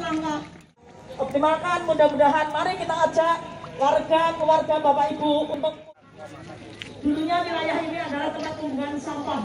langkah optimalkan mudah-mudahan. Mari kita ajak warga keluarga Bapak Ibu untuk dulunya wilayah ini adalah tempat pembuangan sampah.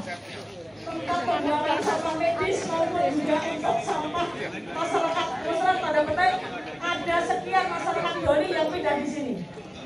Tempat pembuangan sampah medis maupun juga untuk sampah masyarakat. Masyarakat pada petik ada sekian masyarakat Yoni yang pindah di sini.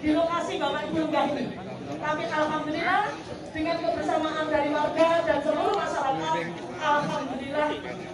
Di lokasi Bapak Ibu Lenggah ini. Tapi Alhamdulillah dengan kebersamaan dari warga dan seluruh masyarakat Alhamdulillah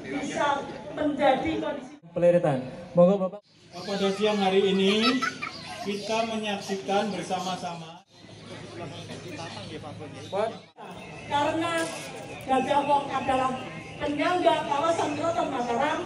bisa menjadi kondisi Peliritan. Monggo Bapak. Pada siang hari ini kita menyaksikan bersama-sama karena Gajah Wong adalah penyangga kawasan Keraton Mataram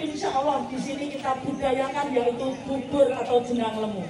Insya Allah di sini kita budayakan yaitu bubur atau jenang lemu.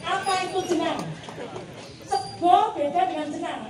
Apa itu jenang? Sego beda dengan jenang.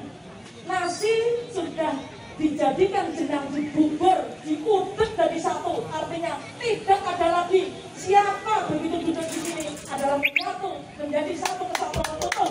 Nasi sudah dijadikan jenang dibubur, diudek dari satu. Artinya tidak ada lagi siapa begitu duduk di sini adalah menyatu menjadi satu kesatuan utuh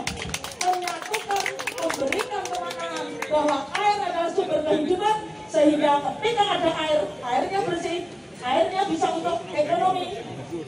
menyatukan memberikan kemaknaan bahwa air adalah sumber kehidupan sehingga ketika ada air airnya bersih airnya bisa untuk ekonomi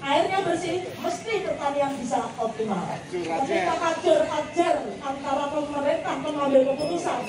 airnya bersih mesti pertanian bisa optimal. Ketika kajar ajar antara pemerintah pengambil keputusan.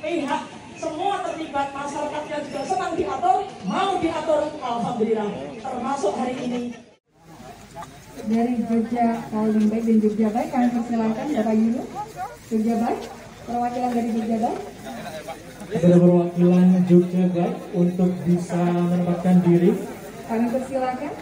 Pihak semua terlibat masyarakatnya juga senang diatur mau diatur alhamdulillah. Termasuk hari ini. Dari Jogja Holding Bank dan Jogja Bank kami persilakan Bapak Yunus Jogja Bank perwakilan dari Jogja Bank Ada perwakilan Jogja Guide untuk bisa menempatkan diri. kami persilakan.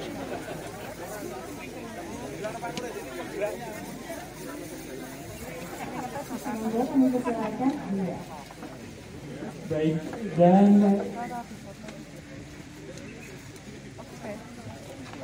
Kami persilakan. Iya. Baik. Dan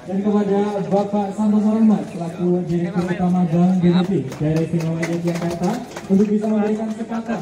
dan kepada Bapak Santoso Rahmat selaku Direktur Utama Bank BNP Daerah Istimewa Yogyakarta untuk bisa memberikan kesempatan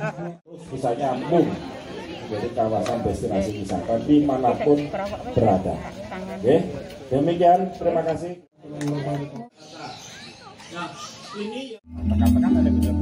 bisa nyambung menjadi kawasan destinasi wisata di mana pun berada. Oke, demikian terima kasih. Nah, ini ekonomi mereka